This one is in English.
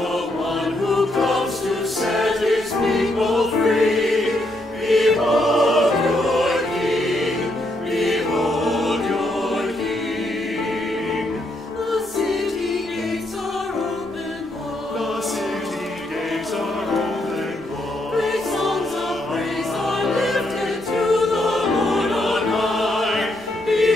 the one who comes to set his people free.